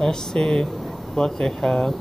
Let's see what they have.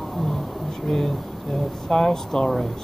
Mm, Actually, they have five stories.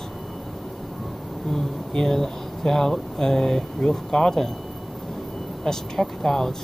Mm, and they have a roof garden. Let's check it out.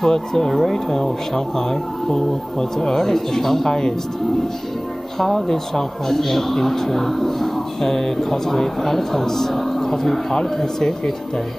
Was uh, uh, the origin of Shanghai? Who was the earliest Shanghaiist? How did Shanghai develop into a cosmopolitan, cosmopolitan city today?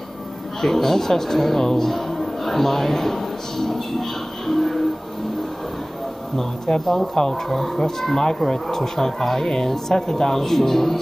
The ancestor of my Majiabang culture first migrated to Shanghai and settled down through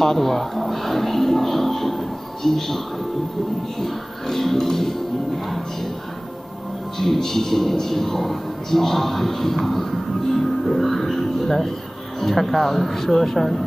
hard work. 至七千年前后今上海绝大部分地区被海水淹没经山距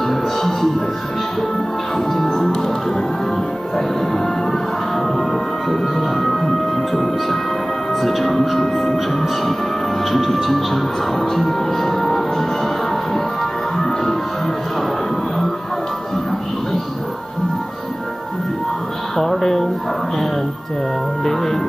今七千年海长江三角洲的意在一个国家的和热浪共同作用下自成熟浮生起。直至金山草间地下，进行发展，陆地开发进入平行的风景 Origin and uh, living,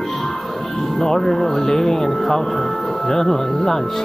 the origin of living and culture. 人文烂生.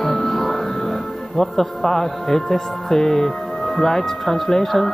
What the fuck? Is this the right translation?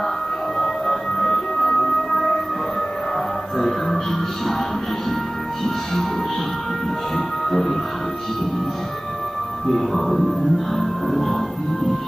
对话的人通常不往低地去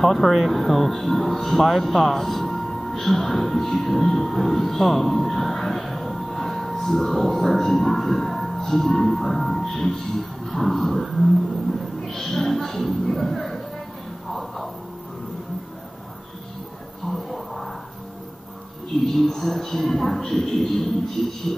Pottery of my thoughts.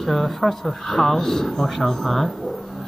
The first house of Shanghai.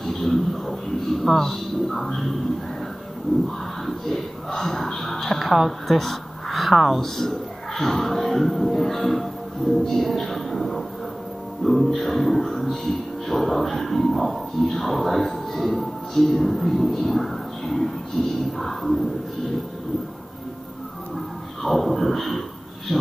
其中以后平行啊西康山一带的吴海岸线下沙 Check out this house. 上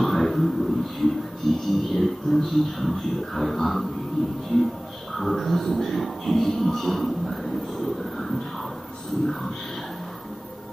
海中部地区福建成都。由于成都初期受当时地貌及潮灾所限，先人并不尽可去进行大规模的提炼活动。毫不正式，上海中部地区及今天中心城区的开发与定居，可追溯至距今一千五百年左右的南朝隋唐时代。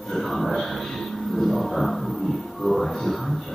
自唐代开始，为保障土地和百姓安全，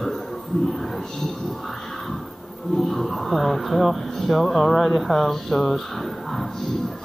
历来修筑大城。 Uh, you, you already have those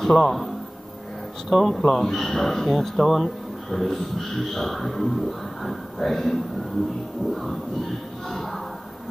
floor, stone floor, in stone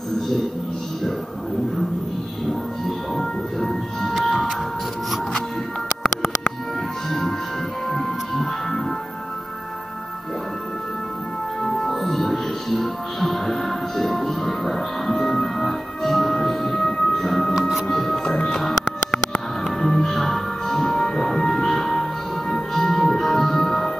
此线以西的庐阳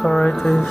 Sorry, this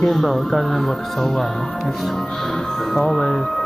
gimbal doesn't work so well. It's always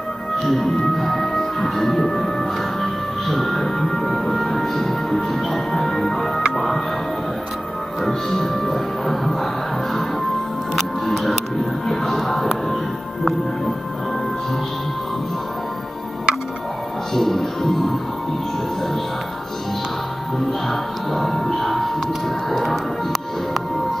通常需要补偿出现破坏的地震的逻辑，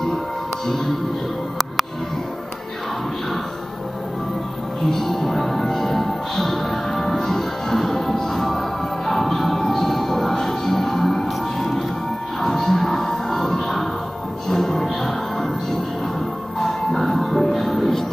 其实也是我们的局部常规常识。据新发现的一些上海海洋气象机构分析，常常不幸破坏水晶体的区域，常青马恒常基本上很久之后，难会成为一个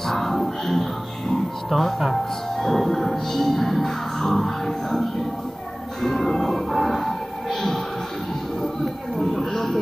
大陆生长区域，或者新南沧海桑田。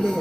不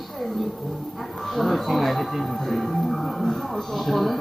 是你，我们从公元的七，公元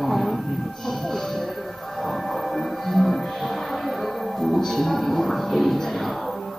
五千零五年前，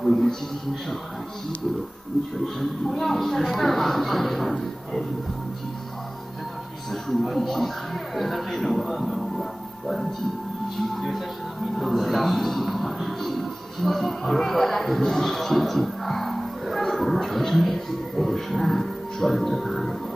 位于今天上海西部的吴全山地区，开始建立佛经藏经。此处环境安静，环境宜居，都在进行。因为我的一只眼睛，从全身我的身里转着它。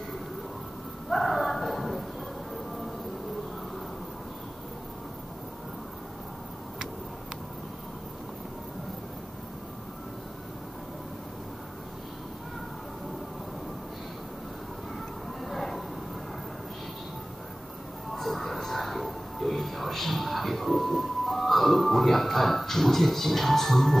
渐形成村落。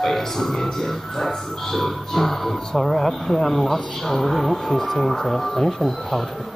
北宋年间在此设立教会。 Sorry, actually, I'm not so interested in the ancient culture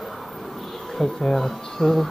because they are too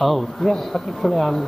old. Yeah, actually, I'm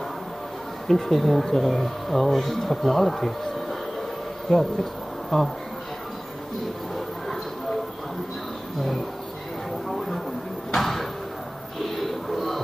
interested in the old technologies. Yeah, this. Uh,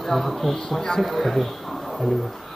uh, okay, specifically, anyway. 在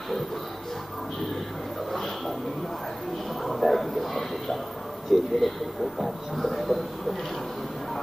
解决了很多感情的问题，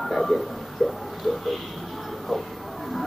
改变了家庭社会体制之后，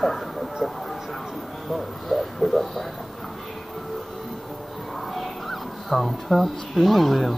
带来了家庭经济贸易的不断发展。纺车 spinning wheel。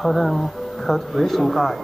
Cotton cultivation guide.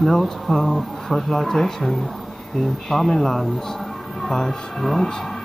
Notable fertilization in farming lands by Shirunchi.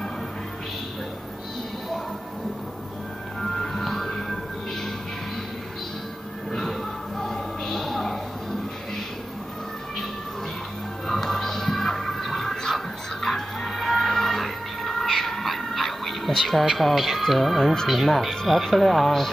Let's check out the ancient maps. Actually, I,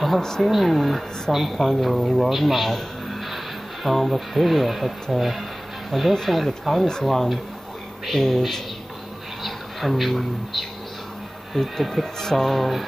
have seen some kind of world map on Wikipedia, but uh, I don't think the Chinese one is um, it depicts so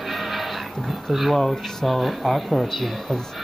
the world so accurately because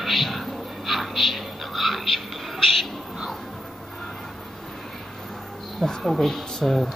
I think it uh,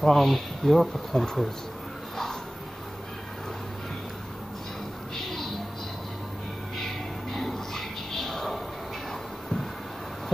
from Europe countries.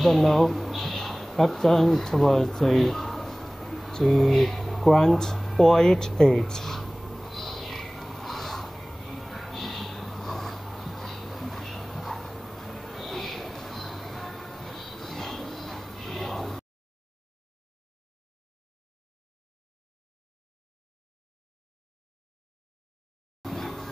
I don't know. Then it was the the Grand Voyage age.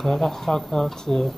Okay, let's talk about the,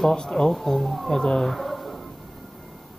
first open at the,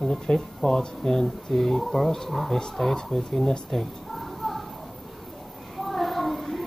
at the trade port and the birth estate within the state.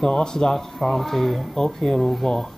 The all from the Opium War.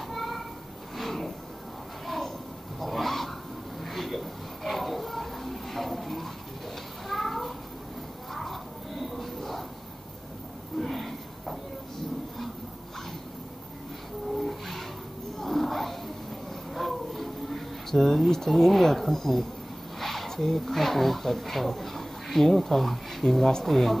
invest in.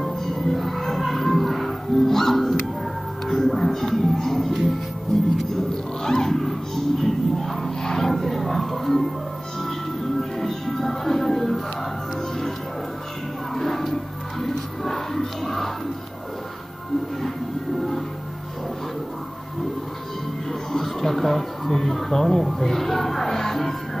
The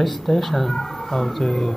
police station of the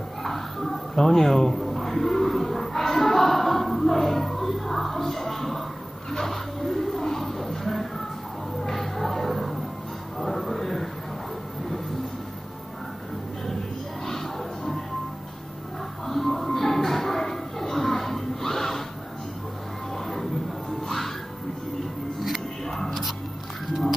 colonial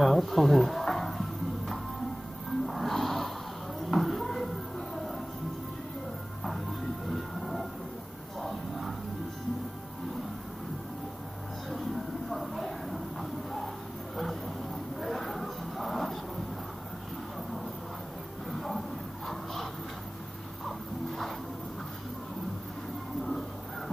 Áo.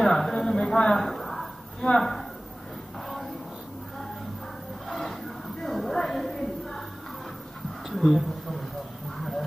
里面啊，这边是煤炭呀，你看。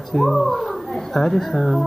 to Edison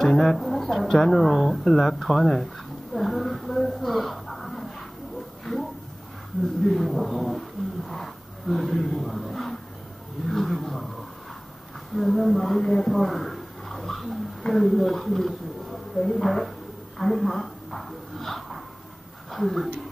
Genet- General Electronic. 嗯。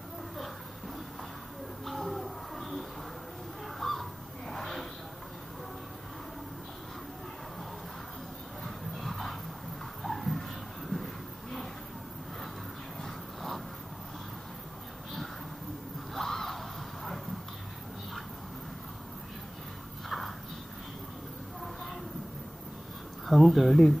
Hundred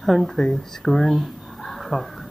Hundred Screen Truck.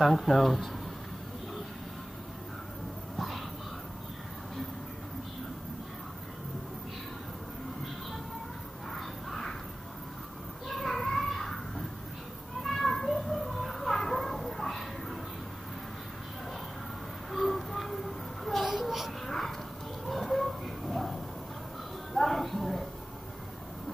Banknote.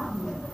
Amém.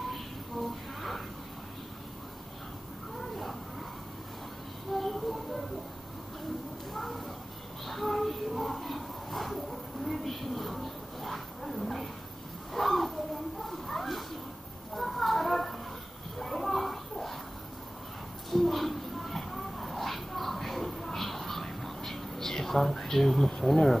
Back to machinery.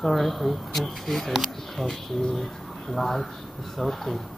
Sorry, I can't see this because the light is so dim.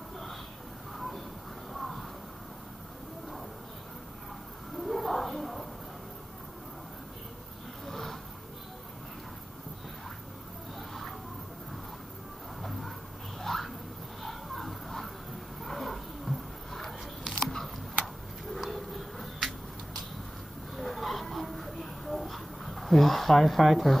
Firefighter,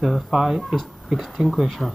the fire is extinguisher.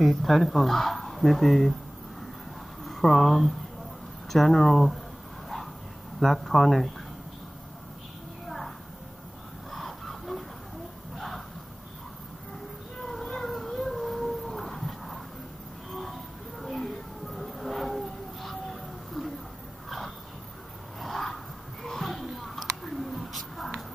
A telephone, maybe from General Electronic.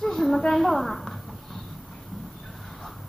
这是什么砖头啊？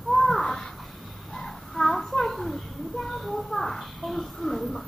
哇好下集即将播放公司美码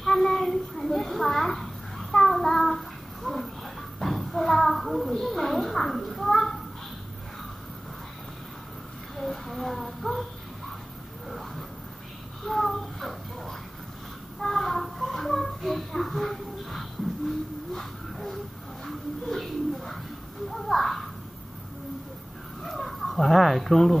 中路。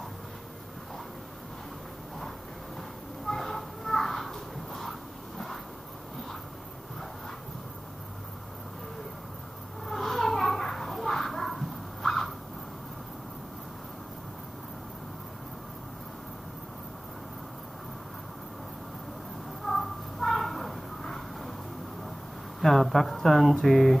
자, 박산지,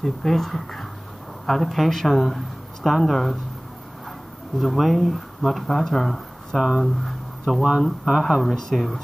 지 베이직 education standard is way much better than the one I have received.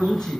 空気。